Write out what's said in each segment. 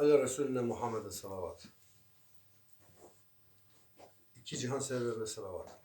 Ala Resulüne Muhammed'e salavat. İki cihan serverine salavat.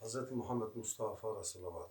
Hz. Muhammed Mustafa'ya salavat.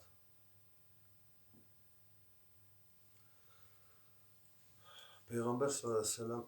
Peygamber sallallahu aleyhi ve sellem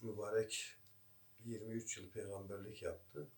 mübarek 23 yıl peygamberlik yaptı.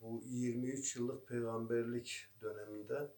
Bu 23 yıllık peygamberlik döneminde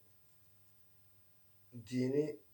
dini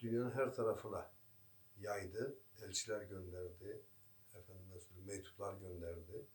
dünyanın her tarafına yaydı. Elçiler gönderdi. Efendime söyleyeyim, mektuplar gönderdi.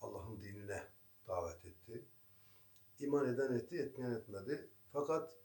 Allah'ın dinine davet etti. İman eden etti, etmeyen etmedi. Fakat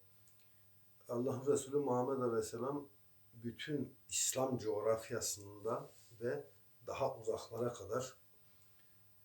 Allah'ın Resulü Muhammed Aleyhisselam bütün İslam coğrafyasında ve daha uzaklara kadar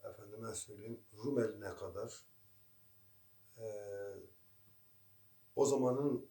efendime söyleyeyim Rum eline kadar eee, o zamanın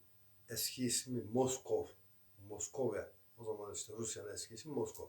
eski ismi Moskov, Moskova. O zaman işte Rusya'nın eski ismi Moskov.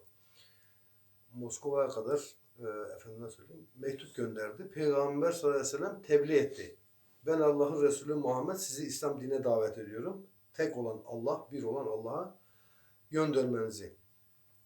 Moskova'ya kadar e, efendime söyleyeyim mektup gönderdi. Peygamber sallallahu aleyhi ve sellem tebliğ etti. Ben Allah'ın Resulü Muhammed sizi İslam dinine davet ediyorum. Tek olan Allah, bir olan Allah'a yön dönmenizi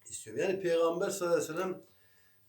istiyorum. Yani Peygamber sallallahu aleyhi ve sellem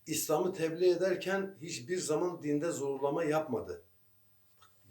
İslam'ı tebliğ ederken hiçbir zaman dinde zorlama yapmadı.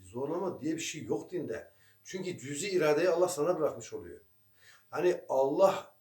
Zorlama diye bir şey yok dinde. Çünkü cüzi iradeyi Allah sana bırakmış oluyor. Hani Allah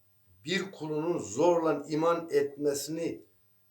bir kulunun zorla iman etmesini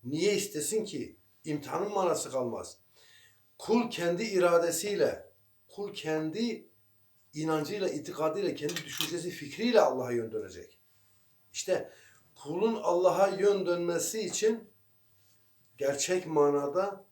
niye istesin ki? İmtihanın manası kalmaz. Kul kendi iradesiyle, kul kendi inancıyla, itikadıyla, kendi düşüncesi, fikriyle Allah'a yön dönecek. İşte kulun Allah'a yön dönmesi için gerçek manada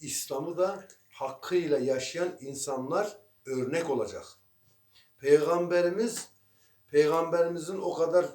İslam'ı da hakkıyla yaşayan insanlar örnek olacak. Peygamberimiz peygamberimizin o kadar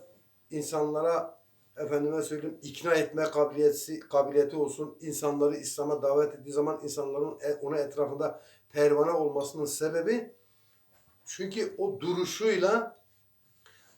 insanlara efendime söyleyeyim ikna etme kabiliyeti kabiliyeti olsun. insanları İslam'a davet ettiği zaman insanların e- ona etrafında pervane olmasının sebebi çünkü o duruşuyla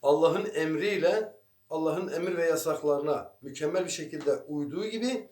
Allah'ın emriyle Allah'ın emir ve yasaklarına mükemmel bir şekilde uyduğu gibi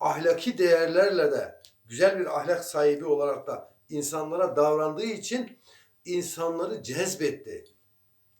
ahlaki değerlerle de güzel bir ahlak sahibi olarak da insanlara davrandığı için insanları cezbetti.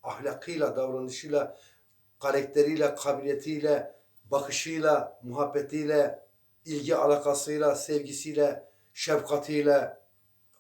Ahlakıyla, davranışıyla, karakteriyle, kabiliyetiyle, bakışıyla, muhabbetiyle, ilgi alakasıyla, sevgisiyle, şefkatiyle,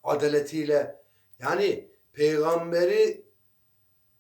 adaletiyle yani peygamberi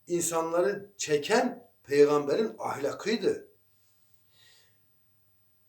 insanları çeken peygamberin ahlakıydı.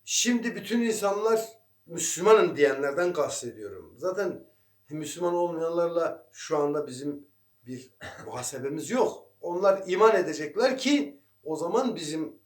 Şimdi bütün insanlar Müslümanım diyenlerden kastediyorum. Zaten Müslüman olmayanlarla şu anda bizim bir muhasebemiz yok. Onlar iman edecekler ki o zaman bizim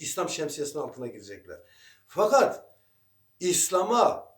İslam şemsiyesinin altına girecekler. Fakat İslam'a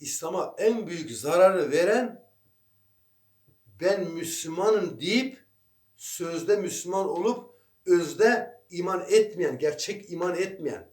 İslam'a en büyük zararı veren ben Müslümanım deyip sözde Müslüman olup özde iman etmeyen, gerçek iman etmeyen,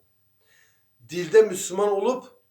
dilde Müslüman olup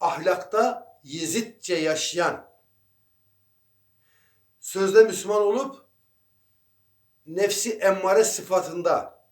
ahlakta Yezidçe yaşayan, sözde Müslüman olup nefsi emmare sıfatında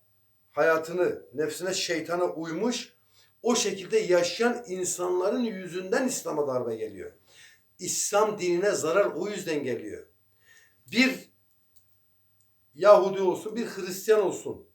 hayatını nefsine şeytana uymuş o şekilde yaşayan insanların yüzünden İslam'a darbe geliyor. İslam dinine zarar o yüzden geliyor. Bir Yahudi olsun, bir Hristiyan olsun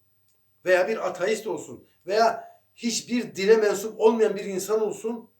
veya bir ateist olsun veya hiçbir dine mensup olmayan bir insan olsun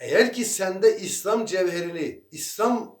eğer ki sende İslam cevherini, İslam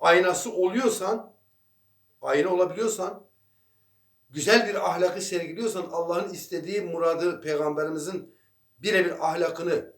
aynası oluyorsan, ayna olabiliyorsan, güzel bir ahlakı sergiliyorsan, Allah'ın istediği muradı, peygamberimizin birebir ahlakını,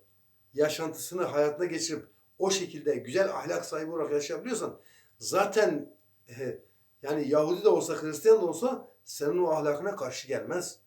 yaşantısını hayatına geçirip o şekilde güzel ahlak sahibi olarak yaşayabiliyorsan zaten e, yani Yahudi de olsa Hristiyan da olsa senin o ahlakına karşı gelmez.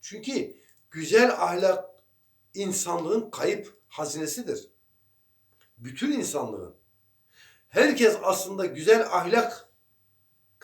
Çünkü güzel ahlak insanlığın kayıp hazinesidir. Bütün insanlığın. Herkes aslında güzel ahlak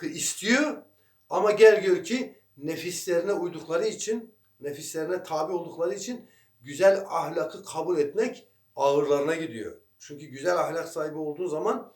istiyor ama gel gör ki nefislerine uydukları için, nefislerine tabi oldukları için güzel ahlakı kabul etmek ağırlarına gidiyor. Çünkü güzel ahlak sahibi olduğun zaman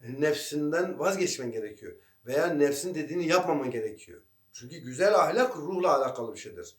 nefsinden vazgeçmen gerekiyor. Veya nefsin dediğini yapmaman gerekiyor. Çünkü güzel ahlak ruhla alakalı bir şeydir.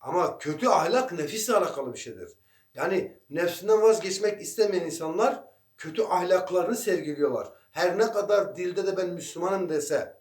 Ama kötü ahlak nefisle alakalı bir şeydir. Yani nefsinden vazgeçmek istemeyen insanlar kötü ahlaklarını sergiliyorlar. Her ne kadar dilde de ben Müslümanım dese,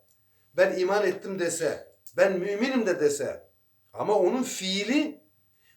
ben iman ettim dese, ben müminim de dese ama onun fiili,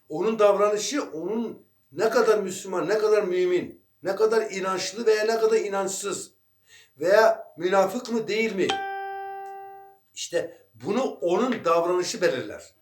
onun davranışı, onun ne kadar Müslüman, ne kadar mümin, ne kadar inançlı veya ne kadar inançsız veya münafık mı değil mi? İşte bunu onun davranışı belirler.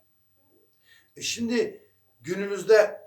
E şimdi günümüzde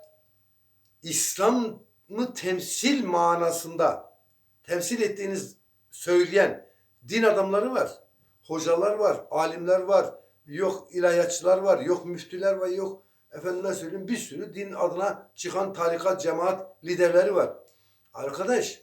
İslam'ı temsil manasında temsil ettiğiniz söyleyen din adamları var. Hocalar var, alimler var, yok ilahiyatçılar var, yok müftüler var, yok efendime söyleyeyim bir sürü din adına çıkan tarikat, cemaat liderleri var. Arkadaş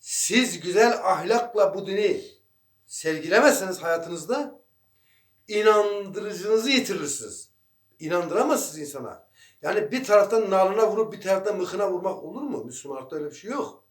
siz güzel ahlakla bu dini sergilemezseniz hayatınızda inandırıcınızı yitirirsiniz. İnandıramazsınız insana. Yani bir taraftan nalına vurup bir taraftan mıhına vurmak olur mu? Müslümanlıkta öyle bir şey yok.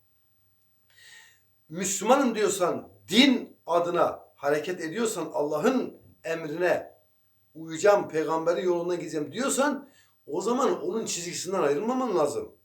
Müslümanım diyorsan, din adına hareket ediyorsan, Allah'ın emrine uyacağım, peygamberin yoluna gideceğim diyorsan o zaman onun çizgisinden ayrılmaman lazım.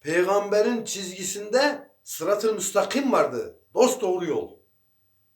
Peygamberin çizgisinde sırat-ı müstakim vardı. Dost doğru yol.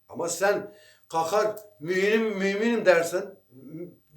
Ama sen kalkar müminim, müminim dersin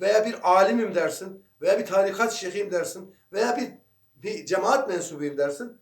veya bir alimim dersin veya bir tarikat şeyhiyim dersin veya bir, bir cemaat mensubuyum dersin.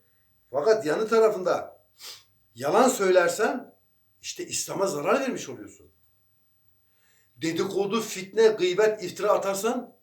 Fakat yanı tarafında yalan söylersen işte İslam'a zarar vermiş oluyorsun. Dedikodu, fitne, gıybet, iftira atarsan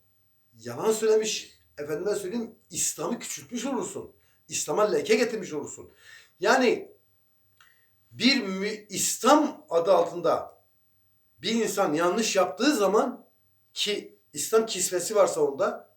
yalan söylemiş, efendime söyleyeyim İslam'ı küçültmüş olursun. İslam'a leke getirmiş olursun. Yani bir İslam adı altında bir insan yanlış yaptığı zaman ki İslam kisvesi varsa onda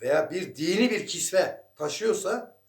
veya bir dini bir kisve taşıyorsa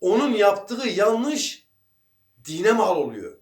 onun yaptığı yanlış dine mal oluyor.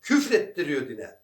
Küfrettiriyor dine.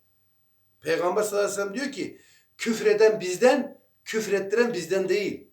Peygamber sallallahu aleyhi ve sellem diyor ki küfreden bizden, küfrettiren bizden değil.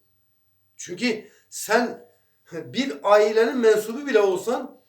Çünkü sen bir ailenin mensubu bile olsan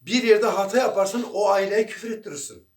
bir yerde hata yaparsan o aileye küfür ettirirsin.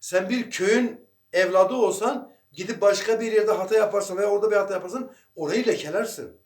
Sen bir köyün evladı olsan gidip başka bir yerde hata yaparsan veya orada bir hata yaparsan orayı lekelersin.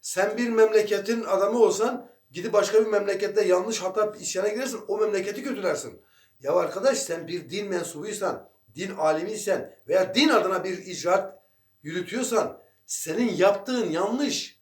Sen bir memleketin adamı olsan gidip başka bir memlekette yanlış hata isyana girersin o memleketi kötülersin. Ya arkadaş sen bir din mensubuysan, din alimiysen veya din adına bir icraat yürütüyorsan senin yaptığın yanlış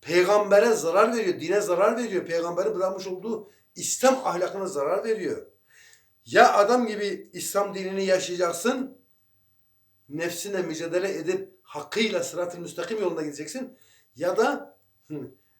peygambere zarar veriyor, dine zarar veriyor. Peygamberin bırakmış olduğu İslam ahlakına zarar veriyor. Ya adam gibi İslam dinini yaşayacaksın, nefsine mücadele edip hakkıyla sırat-ı müstakim yoluna gideceksin. Ya da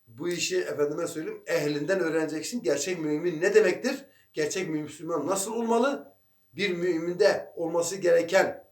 bu işi efendime söyleyeyim ehlinden öğreneceksin. Gerçek mümin ne demektir? Gerçek Müslüman nasıl olmalı? Bir müminde olması gereken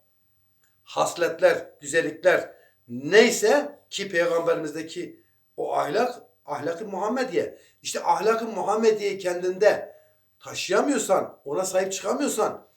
hasletler, güzellikler neyse ki peygamberimizdeki o ahlak, ahlak-ı Muhammediye. İşte ahlak-ı Muhammediye kendinde taşıyamıyorsan, ona sahip çıkamıyorsan,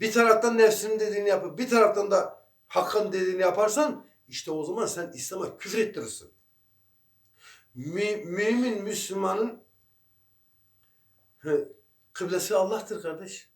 bir taraftan nefsinin dediğini yapıp bir taraftan da hakkın dediğini yaparsan işte o zaman sen İslam'a küfür ettirirsin. Mü, mümin Müslümanın kıblesi Allah'tır kardeş.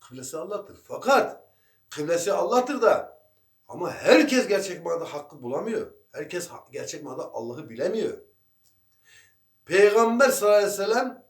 Kıblesi Allah'tır. Fakat kıblesi Allah'tır da ama herkes gerçek manada hakkı bulamıyor. Herkes gerçek manada Allah'ı bilemiyor. Peygamber sallallahu aleyhi ve sellem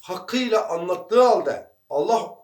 hakkıyla anlattığı halde Allah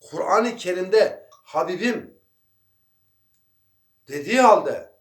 Kur'an-ı Kerim'de Habibim dediği halde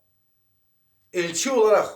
elçi olarak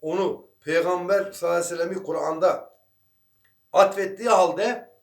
onu Peygamber sallallahu aleyhi ve sellem'i Kur'an'da atfettiği halde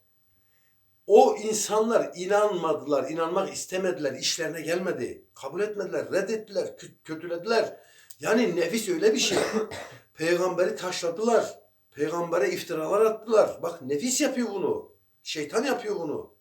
o insanlar inanmadılar, inanmak istemediler, işlerine gelmedi, kabul etmediler, reddettiler, kötülediler. Yani nefis öyle bir şey. Peygamberi taşladılar. Peygambere iftiralar attılar. Bak nefis yapıyor bunu. Şeytan yapıyor bunu.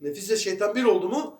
Nefisle şeytan bir oldu mu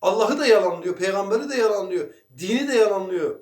Allah'ı da yalanlıyor, peygamberi de yalanlıyor, dini de yalanlıyor.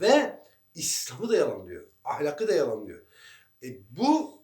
Ve İslam'ı da yalanlıyor, ahlakı da yalanlıyor. E, bu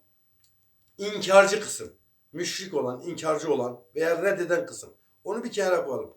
inkarcı kısım. Müşrik olan, inkarcı olan veya reddeden kısım. Onu bir kenara koyalım.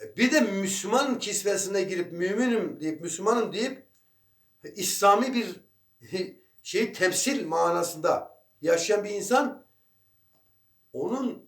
E, bir de Müslüman kisvesine girip müminim deyip Müslümanım deyip e, İslami bir şey temsil manasında yaşayan bir insan onun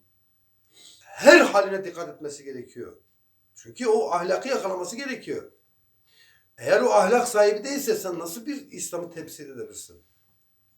her haline dikkat etmesi gerekiyor. Çünkü o ahlakı yakalaması gerekiyor. Eğer o ahlak sahibi değilse sen nasıl bir İslam'ı temsil edebilirsin?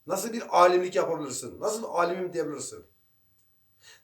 Nasıl bir alimlik yapabilirsin? Nasıl alimim diyebilirsin?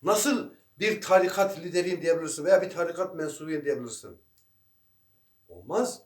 Nasıl bir tarikat lideriyim diyebilirsin veya bir tarikat mensubuyum diyebilirsin. Olmaz.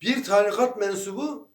Bir tarikat mensubu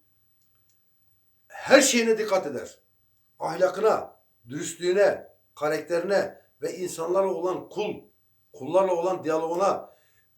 her şeyine dikkat eder. Ahlakına, dürüstlüğüne, karakterine ve insanlarla olan kul, kullarla olan diyaloguna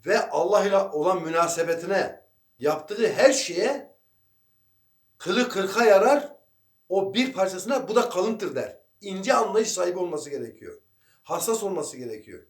ve Allah ile olan münasebetine yaptığı her şeye kılı kırka yarar o bir parçasına bu da kalıntır der. İnce anlayış sahibi olması gerekiyor. Hassas olması gerekiyor.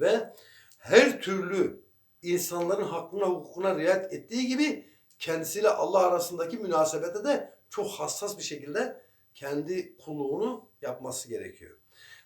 Ve her türlü insanların hakkına hukukuna riayet ettiği gibi kendisiyle Allah arasındaki münasebete de çok hassas bir şekilde kendi kulluğunu yapması gerekiyor.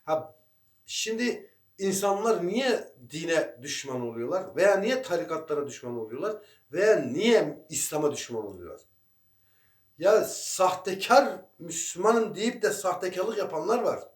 Ha şimdi insanlar niye dine düşman oluyorlar veya niye tarikatlara düşman oluyorlar veya niye İslam'a düşman oluyorlar? Ya sahtekar Müslümanım deyip de sahtekarlık yapanlar var.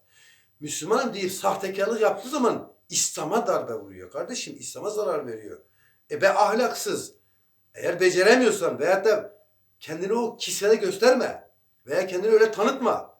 Müslümanım deyip sahtekarlık yaptığı zaman İslam'a darbe vuruyor. Kardeşim İslam'a zarar veriyor. E be ahlaksız. Eğer beceremiyorsan veyahut da kendini o kisvede gösterme. Veya kendini öyle tanıtma.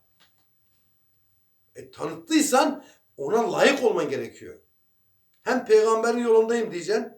E tanıttıysan ona layık olman gerekiyor. Hem peygamberin yolundayım diyeceksin.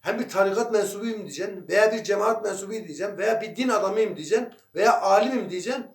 Hem bir tarikat mensubuyum diyeceksin. Veya bir cemaat mensubuyum diyeceksin. Veya bir din adamıyım diyeceksin. Veya alimim diyeceksin.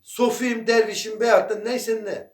Sofiyim, dervişim veyahut da neyse ne.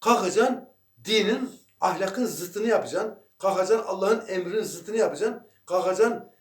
Kalkacaksın dinin, ahlakın zıttını yapacaksın. Kalkacaksın Allah'ın emrinin zıttını yapacaksın. Kalkacaksın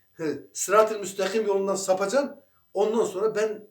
sırat-ı müstakim yolundan sapacaksın. Ondan sonra ben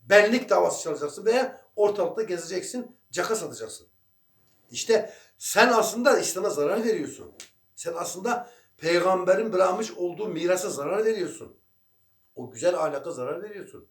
benlik davası çalacaksın veya ortalıkta gezeceksin, caka satacaksın. İşte sen aslında İslam'a zarar veriyorsun. Sen aslında peygamberin bırakmış olduğu mirasa zarar veriyorsun. O güzel ahlaka zarar veriyorsun.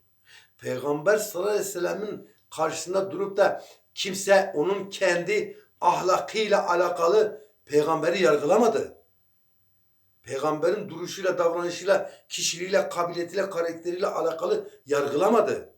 Peygamber sallallahu aleyhi ve sellemin karşısında durup da kimse onun kendi ahlakıyla alakalı peygamberi yargılamadı. Peygamberin duruşuyla, davranışıyla, kişiliğiyle, kabiliyetiyle, karakteriyle alakalı yargılamadı.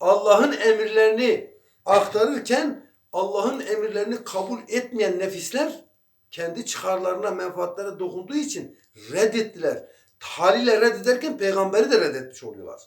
Allah'ın emirlerini aktarırken Allah'ın emirlerini kabul etmeyen nefisler kendi çıkarlarına, menfaatlerine dokunduğu için reddettiler. Haliyle reddederken peygamberi de reddetmiş oluyorlar.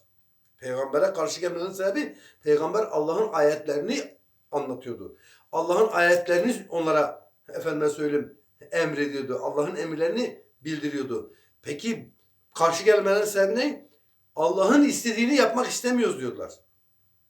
Peygambere karşı gelmenin sebebi peygamber Allah'ın ayetlerini anlatıyordu. Allah'ın ayetlerini onlara efendime söyleyeyim emrediyordu. Allah'ın emirlerini bildiriyordu. Peki karşı gelmenin sebebi ne? Allah'ın istediğini yapmak istemiyoruz diyorlar.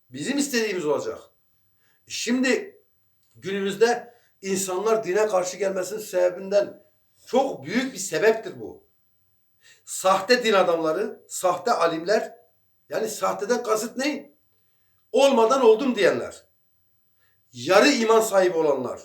Bizim istediğimiz olacak. Şimdi günümüzde insanlar dine karşı gelmesinin sebebinden çok büyük bir sebeptir bu. Sahte din adamları, sahte alimler, yani sahteden kasıt ne? Olmadan oldum diyenler. Yarı iman sahibi olanlar.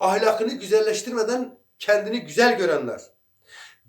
Ahlakını güzelleştirmeden kendini güzel görenler.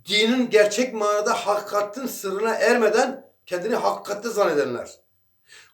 Dinin gerçek manada hakikatin sırrına ermeden kendini hakikatte zannedenler.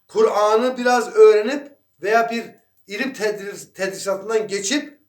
Kur'an'ı biraz öğrenip veya bir ilim tedris, tedrisatından geçip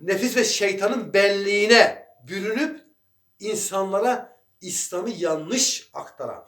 nefis ve şeytanın benliğine bürünüp insanlara İslam'ı yanlış aktaran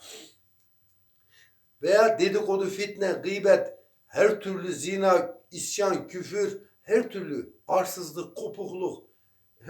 veya dedikodu, fitne, gıybet, her türlü zina, isyan, küfür, her türlü arsızlık, kopukluk,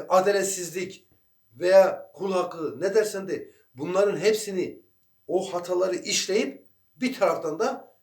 adaletsizlik veya kul hakkı ne dersen de bunların hepsini o hataları işleyip bir taraftan da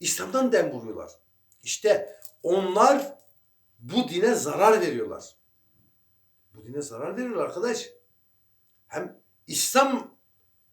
İslam'dan dem vuruyorlar. İşte onlar bu dine zarar veriyorlar. Bu dine zarar veriyorlar arkadaş. Hem İslam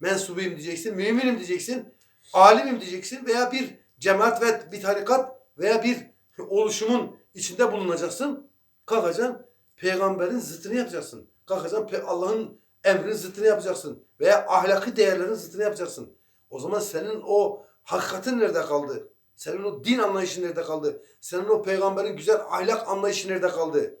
mensubuyum diyeceksin, müminim diyeceksin, alimim diyeceksin veya bir cemaat ve bir tarikat veya bir oluşumun içinde bulunacaksın. Kalkacaksın peygamberin zıttını yapacaksın. Kalkacaksın Allah'ın emrinin zıttını yapacaksın. Veya ahlaki değerlerin zıttını yapacaksın. O zaman senin o hakikatin nerede kaldı? Senin o din anlayışın nerede kaldı? Senin o peygamberin güzel ahlak anlayışı nerede kaldı?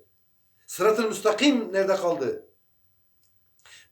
Sırat-ı müstakim nerede kaldı?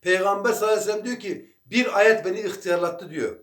Peygamber sallallahu aleyhi ve sellem diyor ki bir ayet beni ihtiyarlattı diyor.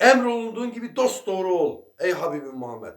Emrolunduğun gibi dost doğru ol ey Habibim Muhammed.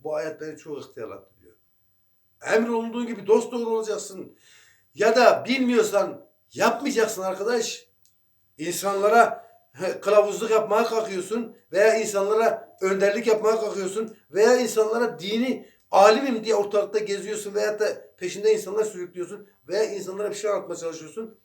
Bu ayet beni çok ihtiyarlattı diyor. Emrolunduğun gibi dost doğru olacaksın. Ya da bilmiyorsan yapmayacaksın arkadaş. İnsanlara kılavuzluk yapmaya kalkıyorsun veya insanlara önderlik yapmaya kalkıyorsun veya insanlara dini alimim diye ortalıkta geziyorsun veya da peşinde insanlar sürüklüyorsun veya insanlara bir şey anlatmaya çalışıyorsun.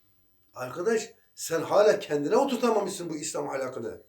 Arkadaş sen hala kendine oturtamamışsın bu İslam ahlakını.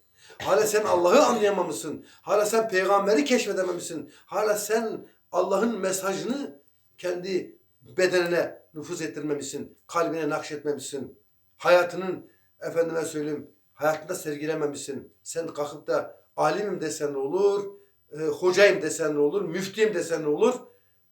Hala sen Allah'ı anlayamamışsın. Hala sen peygamberi keşfedememişsin. Hala sen Allah'ın mesajını kendi bedenine nüfuz ettirmemişsin, kalbine nakşetmemişsin. Hayatının efendime söyleyeyim, hayatında sergilememişsin. Sen kalkıp da alimim desen ne olur, e, hocayım desen ne olur, müftiyim desen ne olur.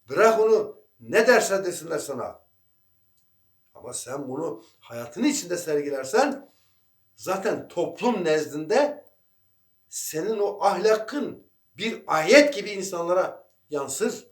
Bırak onu ne derse desinler sana. Ama sen bunu hayatın içinde sergilersen zaten toplum nezdinde senin o ahlakın bir ayet gibi insanlara yansır.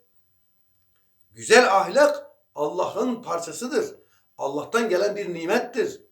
Güzel ahlak Allah'ın parçasıdır. Allah'tan gelen bir nimettir.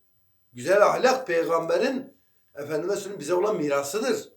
Güzel ahlak peygamberin söyleyeyim bize olan mirasıdır.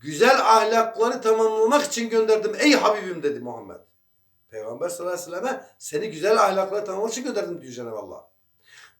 Güzel ahlakları tamamlamak için gönderdim ey Habibim dedi Muhammed. Peygamber sallallahu aleyhi ve selleme seni güzel ahlakları tamamlamak için gönderdim diyor Cenab-ı Allah.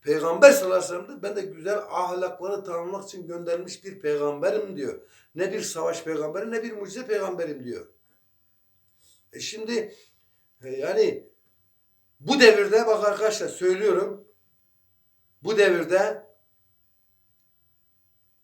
Peygamber sallallahu aleyhi ve sellem de ben de güzel ahlakları tamamlamak için gönderilmiş bir peygamberim diyor. Ne bir savaş peygamberi ne bir mucize peygamberim diyor. E şimdi e, yani bu devirde bak arkadaşlar söylüyorum. Bu devirde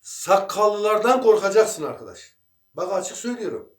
sakallılardan korkacaksın arkadaş. Bak açık söylüyorum.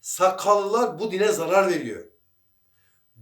Sakallılar bu dine zarar veriyor.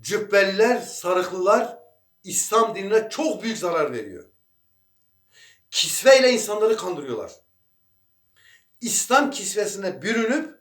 Cübbeliler, sarıklılar İslam dinine çok büyük zarar veriyor. Kisveyle insanları kandırıyorlar. İslam kisvesine bürünüp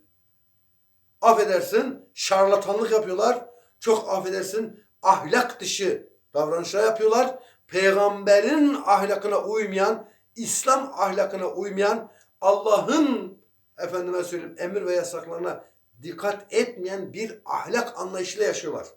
affedersin şarlatanlık yapıyorlar. Çok affedersin ahlak dışı davranışlar yapıyorlar. Peygamberin ahlakına uymayan, İslam ahlakına uymayan, Allah'ın efendime söyleyeyim emir ve yasaklarına dikkat etmeyen bir ahlak anlayışıyla yaşıyorlar.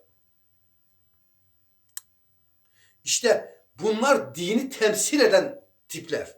İşte bunlar dini temsil eden tipler.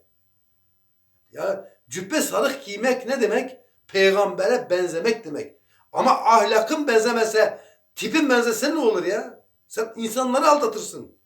Ya cübbe sarık giymek ne demek? Peygambere benzemek demek. Ama ahlakın benzemese, tipin benzese ne olur ya? Sen insanları aldatırsın.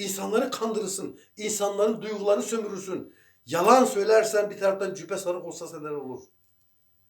İnsanları kandırırsın. insanların duygularını sömürürsün. Yalan söylersen bir taraftan cübbe sarık olsa senden olur.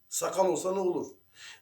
Sakal olsa ne olur?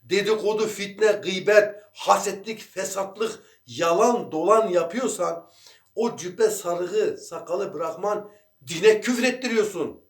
Dedikodu, fitne, gıybet, hasetlik, fesatlık, yalan, dolan yapıyorsan o cübbe sarığı, sakalı bırakman dine küfür ettiriyorsun.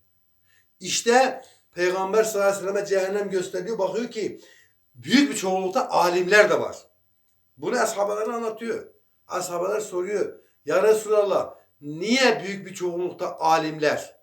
İşte Peygamber sallallahu aleyhi ve selleme cehennem gösteriyor. Bakıyor ki büyük bir çoğunlukta alimler de var. Bunu ashabalara anlatıyor. Ashabalar soruyor. Ya Resulallah niye büyük bir çoğunlukta alimler?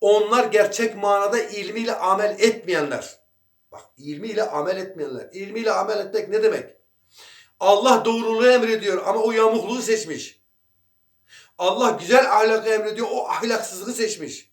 Onlar gerçek manada ilmiyle amel etmeyenler. Bak ilmiyle amel etmeyenler. İlmiyle amel etmek ne demek? Allah doğruluğu emrediyor ama o yamukluğu seçmiş. Allah güzel ahlakı emrediyor o ahlaksızlığı seçmiş.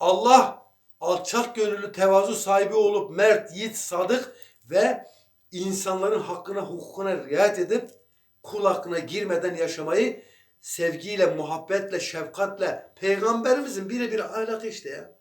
Allah alçak gönüllü tevazu sahibi olup mert, yiğit, sadık ve insanların hakkına, hukukuna riayet edip kul hakkına girmeden yaşamayı sevgiyle, muhabbetle, şefkatle peygamberimizin birebir ahlakı işte ya.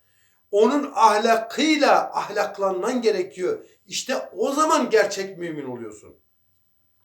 Onun ahlakıyla ahlaklanman gerekiyor. İşte o zaman gerçek mümin oluyorsun.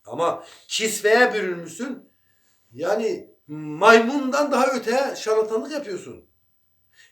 Ama kisveye bürünmüşsün. Yani maymundan daha öte şarlatanlık yapıyorsun.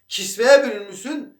Kisveye bürünmüşsün.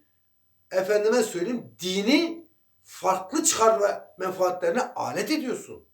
Efendime söyleyeyim dini farklı çıkar ve menfaatlerine alet ediyorsun.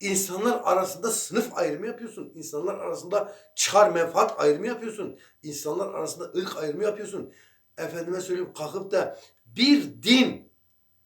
İnsanlar arasında sınıf ayrımı yapıyorsun. İnsanlar arasında çıkar menfaat ayrımı yapıyorsun. İnsanlar arasında ırk ayrımı yapıyorsun. Efendime söyleyeyim kalkıp da bir din,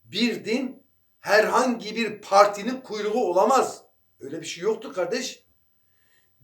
bir din herhangi bir partinin kuyruğu olamaz. Öyle bir şey yoktur kardeş.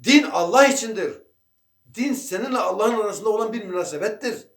Din Allah içindir. Din seninle Allah'ın arasında olan bir münasebettir.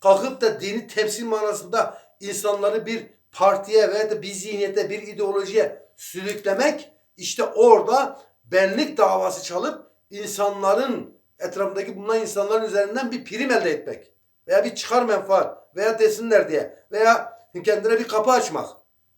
Kalkıp da dini temsil manasında insanları bir partiye veya da bir zihniyete, bir ideolojiye sürüklemek işte orada benlik davası çalıp insanların etrafındaki bulunan insanların üzerinden bir prim elde etmek veya bir çıkar menfaat veya desinler diye veya kendine bir kapı açmak.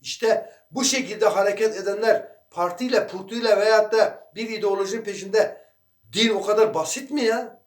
İşte bu şekilde hareket edenler partiyle, puhtuyla veyahut da bir ideolojinin peşinde din o kadar basit mi ya?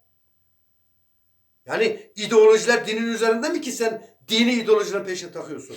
Yani ideolojiler dinin üzerinde mi ki sen dini ideolojilerin peşine takıyorsun?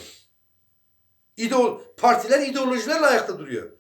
İdeol partiler ideolojilerle ayakta duruyor.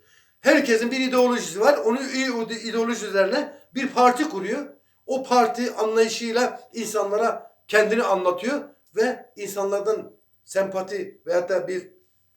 Herkesin bir ideolojisi var. Onu ideoloji üzerine bir parti kuruyor. O parti anlayışıyla insanlara kendini anlatıyor ve insanlardan sempati veyahut da bir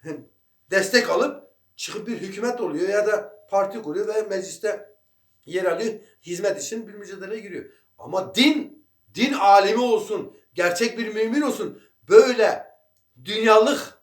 destek alıp çıkıp bir hükümet oluyor ya da parti kuruyor ve mecliste yer alıyor. Hizmet için bir mücadeleye giriyor. Ama din, din alemi olsun, gerçek bir mümin olsun. Böyle dünyalık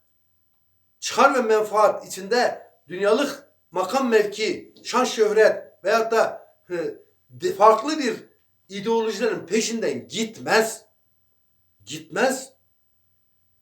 çıkar ve menfaat içinde dünyalık makam mevki, şan şöhret veyahut da farklı bir ideolojilerin peşinden gitmez. Gitmez.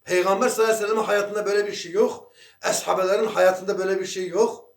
Peygamber sallallahu aleyhi ve sellem'in hayatında böyle bir şey yok. Eshabelerin hayatında böyle bir şey yok.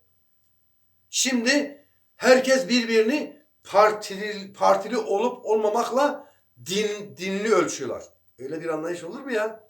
Şimdi herkes birbirini partili, partili olup olmamakla din, dinini ölçüyorlar. Öyle bir anlayış olur mu ya?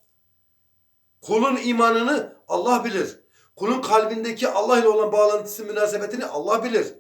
Kulun imanını Allah bilir. Kulun kalbindeki Allah ile olan bağlantısı, münasebetini Allah bilir.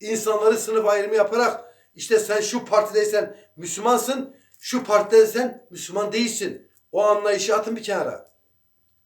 İnsanları sınıf ayrımı yaparak işte sen şu partideysen Müslümansın, şu partideysen Müslüman değilsin. O anlayışı atın bir kenara.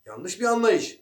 Yanlış bir anlayış.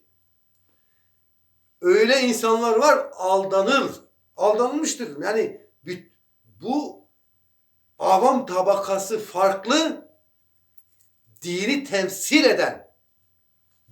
Öyle insanlar var aldanır. Aldanılmıştır. Yani bu avam tabakası farklı dini temsil eden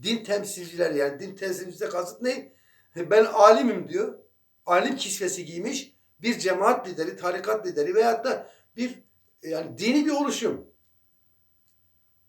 din temsilciler yani din temsilcisi kasıt ne? Ben alimim diyor. Alim kisvesi giymiş bir cemaat lideri, tarikat lideri veyahut da bir yani dini bir oluşum.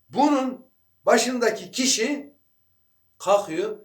Bunun başındaki kişi kalkıyor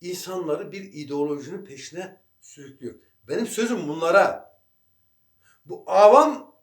insanları bir ideolojinin peşine sürüklüyor. Benim sözüm bunlara. Bu avam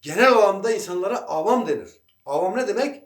genel anlamda insanlara avam denir. Avam ne demek?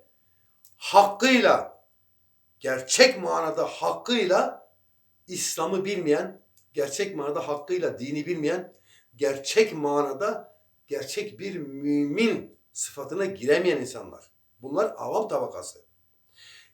Hakkıyla, gerçek manada hakkıyla İslam'ı bilmeyen, gerçek manada hakkıyla dini bilmeyen, gerçek manada gerçek bir mümin sıfatına giremeyen insanlar. Bunlar avam tabakası.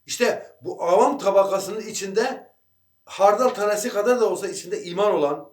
İşte bu avam tabakasının içinde hardal tanesi kadar da olsa içinde iman olan,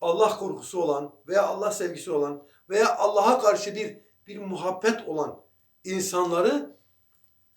Allah korkusu olan veya Allah sevgisi olan veya Allah'a karşı bir bir muhabbet olan insanları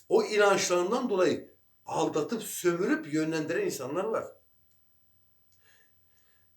o inançlarından dolayı aldatıp sömürüp yönlendiren insanlar var.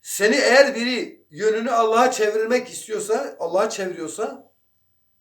Seni eğer biri yönünü Allah'a çevirmek istiyorsa, Allah'a çeviriyorsa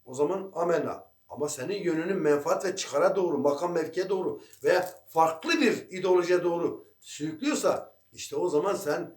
o zaman amenna. Ama senin yönünün menfaat ve çıkara doğru, makam mevkiye doğru veya farklı bir ideolojiye doğru sürüklüyorsa işte o zaman sen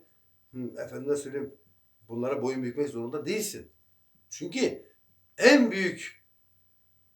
efendime söyleyeyim bunlara boyun bükmek zorunda değilsin. Çünkü en büyük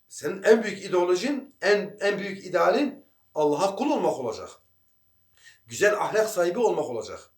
senin en büyük ideolojin, en en büyük idealin Allah'a kul olmak olacak. Güzel ahlak sahibi olmak olacak.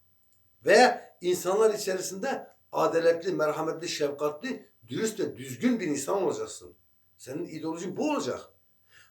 Ve insanlar içerisinde adaletli, merhametli, şefkatli, dürüst ve düzgün bir insan olacaksın. Senin ideolojin bu olacak.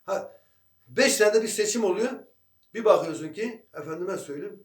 Ha, beş senede bir seçim oluyor. Bir bakıyorsun ki, efendime söyleyeyim,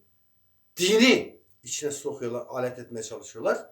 dini içine sokuyorlar, alet etmeye çalışıyorlar.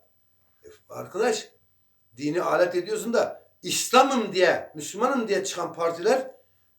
E, arkadaş, dini alet ediyorsun da İslam'ım diye, Müslümanım diye çıkan partiler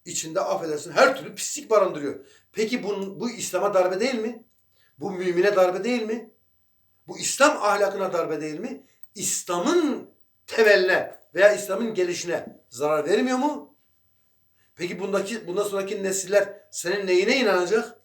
içinde affedersin her türlü pislik barındırıyor. Peki bu, bu İslam'a darbe değil mi? Bu mümine darbe değil mi? Bu İslam ahlakına darbe değil mi? İslam'ın temeline veya İslam'ın gelişine zarar vermiyor mu? Peki bundaki bundan sonraki nesiller senin neyine inanacak?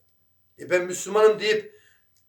E ben Müslümanım deyip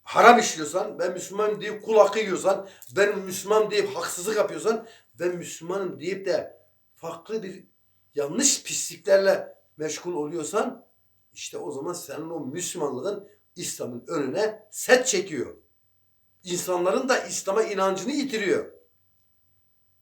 haram işliyorsan, ben Müslümanım deyip kul hakkı yiyorsan, ben Müslüman deyip haksızlık yapıyorsan, ben Müslümanım deyip de farklı bir yanlış pisliklerle meşgul oluyorsan, işte o zaman senin o Müslümanlığın İslam'ın önüne set çekiyor. İnsanların da İslam'a inancını yitiriyor.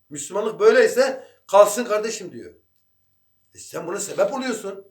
Müslümanlık böyleyse kalsın kardeşim diyor. E sen buna sebep oluyorsun.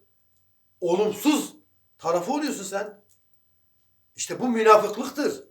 Olumsuz tarafı oluyorsun sen. İşte bu münafıklıktır.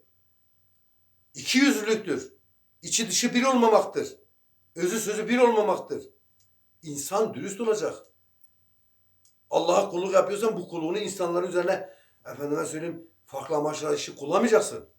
İki yüzlülüktür. İçi dışı bir olmamaktır. Özü sözü bir olmamaktır. İnsan dürüst olacak. Allah'a kulluk yapıyorsan bu kulluğunu insanların üzerine efendime söyleyeyim farklı amaçlar için kullanmayacaksın.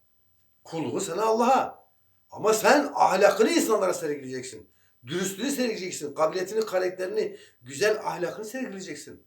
Kulluğu sana Allah'a. Ama sen ahlakını insanlara sergileyeceksin. Dürüstlüğünü sergileyeceksin. Kabiliyetini, karakterini, güzel ahlakını sergileyeceksin.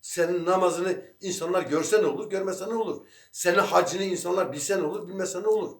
Senin namazını insanlar görse ne olur, görmese ne olur? Senin hacını insanlar bilse ne olur, bilmese ne olur?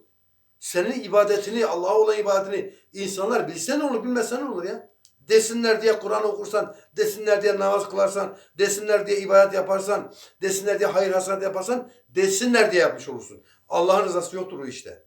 Senin ibadetini, Allah'a olan ibadetini insanlar bilse ne olur, bilmese ne olur ya? Desinler diye Kur'an okursan, desinler diye namaz kılarsan, desinler diye ibadet yaparsan, desinler diye hayır hasenat yaparsan, desinler diye yapmış olursun. Allah'ın rızası yoktur o işte.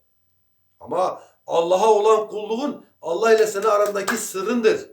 Ama Allah'a olan kulluğun Allah ile senin arandaki sırrındır.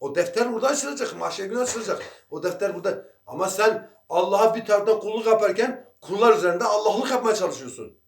O defter burada açılacak. Mahşer günü açılacak. O defter burada. Ama sen Allah'a bir taraftan kulluk yaparken kullar üzerinde Allah'lık yapmaya çalışıyorsun.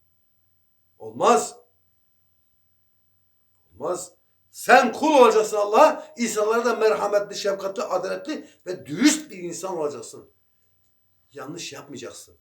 Olmaz. Olmaz. Sen kul olacaksın Allah'a. İnsanlara da merhametli, şefkatli, adaletli ve dürüst bir insan olacaksın. yanlış yapmayacaksın.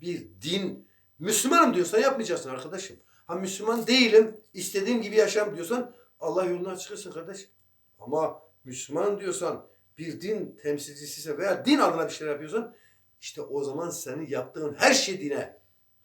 Bir din, Müslümanım diyorsan yapmayacaksın arkadaşım. Ha Müslüman değilim, istediğim gibi yaşam diyorsan Allah yoluna çıkırsın kardeş. Ama Müslüman diyorsan bir din temsilcisiyse veya din adına bir şeyler yapıyorsan işte o zaman senin yaptığın her şey dine,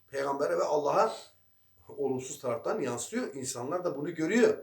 peygambere ve Allah'a olumsuz taraftan yansıyor. İnsanlar da bunu görüyor.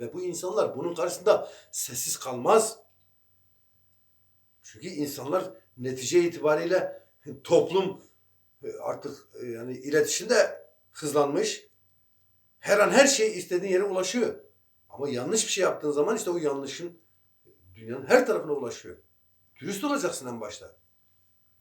Ve bu insanlar bunun karşısında sessiz kalmaz. Çünkü insanlar netice itibariyle toplum e, artık e, yani iletişim de hızlanmış. Her an her şey istediğin yere ulaşıyor. Ama yanlış bir şey yaptığın zaman işte o yanlışın dünyanın her tarafına ulaşıyor. Dürüst olacaksın en başta.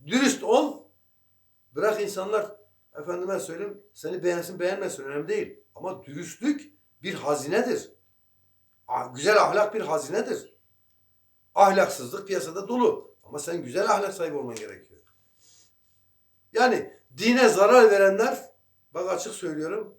Dürüst ol. Bırak insanlar efendime söyleyeyim seni beğensin beğenmesin önemli değil. Ama dürüstlük bir hazinedir. Ah, Güzel ahlak bir hazinedir. Ahlaksızlık piyasada dolu. Ama sen güzel ahlak sahibi olman gerekiyor. Yani dine zarar verenler bak açık söylüyorum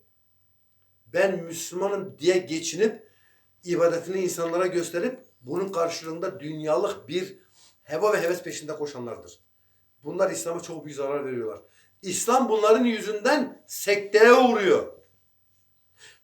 ben Müslümanım diye geçinip ibadetini insanlara gösterip bunun karşılığında dünyalık bir heva ve heves peşinde koşanlardır. Bunlar İslam'a çok büyük zarar veriyorlar. İslam bunların yüzünden sekteye uğruyor.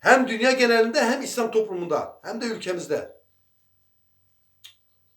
Hem dünya genelinde hem İslam toplumunda hem de ülkemizde.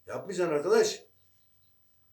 Yapmayacaksın arkadaş.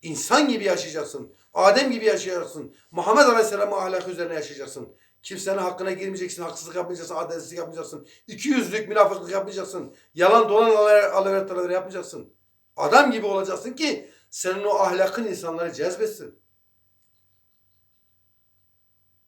İnsan gibi yaşayacaksın. Adem gibi yaşayacaksın. Muhammed Aleyhisselam'ın ahlakı üzerine yaşayacaksın. Kimsenin hakkına girmeyeceksin, haksızlık yapmayacaksın, adaletsizlik yapmayacaksın. İki yüzlük, münafıklık yapmayacaksın. Yalan dolan alavet talaver yapmayacaksın. Adam gibi olacaksın ki senin o ahlakın insanları cezbetsin.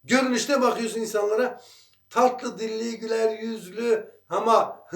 Görünüşte bakıyorsun insanlara tatlı dilli, güler yüzlü ama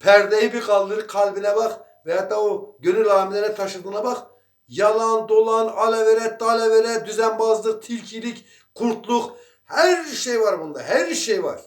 perdeyi bir kaldır kalbine bak veyahut da o gönül alemlerine taşıdığına bak. Yalan, dolan, alevere, dalevere, düzenbazlık, tilkilik, kurtluk her şey var bunda. Her şey var.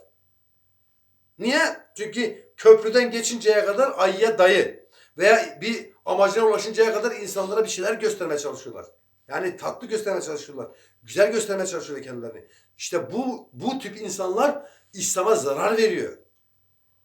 Niye? Çünkü köprüden geçinceye kadar ayıya dayı veya bir amacına ulaşıncaya kadar insanlara bir şeyler göstermeye çalışıyorlar. Yani tatlı göstermeye çalışıyorlar. Güzel göstermeye çalışıyorlar kendilerini. İşte bu bu tip insanlar İslam'a zarar veriyor.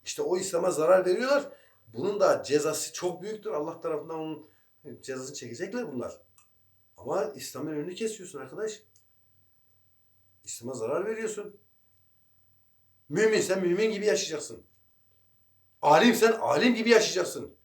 İşte o İslam'a zarar veriyorlar. Bunun da cezası çok büyüktür. Allah tarafından onun cezasını çekecekler bunlar. Ama İslam'ın önünü kesiyorsun arkadaş. İslam'a zarar veriyorsun. Mümin sen mümin gibi yaşayacaksın. Alim sen alim gibi yaşayacaksın.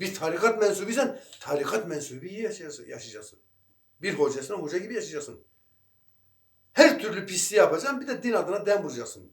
Bir tarikat mensubuysan tarikat mensubu yaşayacaksın. Bir hocasına hoca gibi yaşayacaksın. Her türlü pisliği yapacaksın bir de din adına dem vuracaksın.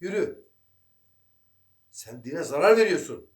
Yürü. Sen dine zarar veriyorsun.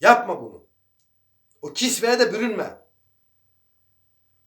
Yapma bunu. O kisveye de bürünme.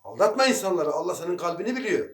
Aldatma insanları. Allah senin kalbini biliyor.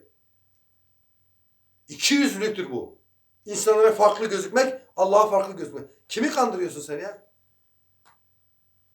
İki yüzlülüktür bu. İnsanlara farklı gözükmek, Allah'a farklı gözükmek. Kimi kandırıyorsun sen ya?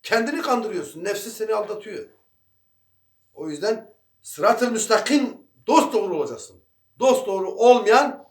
Kendini kandırıyorsun. Nefsi seni aldatıyor. O yüzden sırat-ı müstakim dost doğru olacaksın. Dost doğru olmayan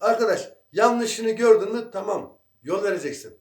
arkadaş yanlışını gördün mü tamam yol vereceksin.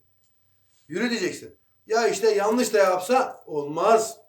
Yürü diyeceksin. Ya işte yanlış da yapsa olmaz.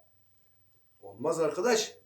Olmaz arkadaş.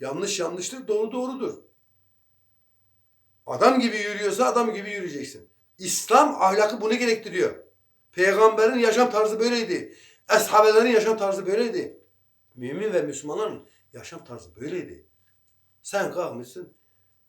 Yanlış yanlıştır, doğru doğrudur. Adam gibi yürüyorsa adam gibi yürüyeceksin. İslam ahlakı bunu gerektiriyor. Peygamberin yaşam tarzı böyleydi. Eshabelerin yaşam tarzı böyleydi. Mümin ve Müslümanların yaşam tarzı böyleydi. Sen kalkmışsın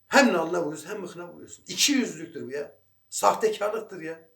hem nalına vuruyorsun hem mıkına vuruyorsun. İki yüzlüktür bu ya. Sahtekarlıktır ya.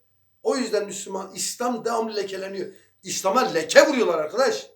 O yüzden Müslüman, İslam devamlı lekeleniyor. İslam'a leke vuruyorlar arkadaş.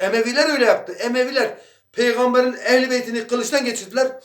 Emeviler öyle yaptı. Emeviler peygamberin ehl beytini kılıçtan geçirdiler.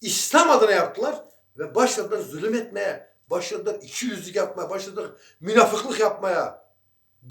İslam adına yaptılar ve başladılar zulüm etmeye. Başladılar iki yüzlük yapmaya, başladılar münafıklık yapmaya.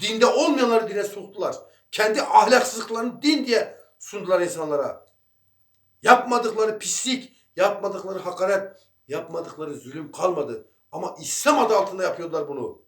Dinde olmayanları dine soktular. Kendi ahlaksızlıklarını din diye sundular insanlara. Yapmadıkları pislik, yapmadıkları hakaret, yapmadıkları zulüm kalmadı. Ama İslam adı altında yapıyorlar bunu.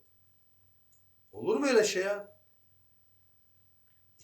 Olur mu öyle şey ya?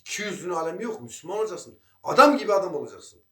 İki yüzlünün alemi yok. Müslüman olacaksın. Adam gibi adam olacaksın.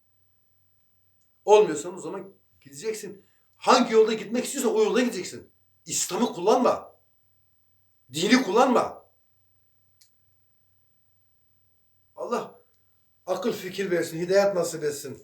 Olmuyorsan o zaman gideceksin. Hangi yolda gitmek istiyorsan o yolda gideceksin. İslam'ı kullanma. Dini kullanma. Allah akıl fikir versin, hidayet nasip etsin.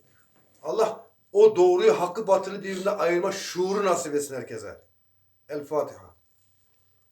Allah o doğruyu, hakkı, batılı birbirinden ayırma şuuru nasip etsin herkese. El Fatiha.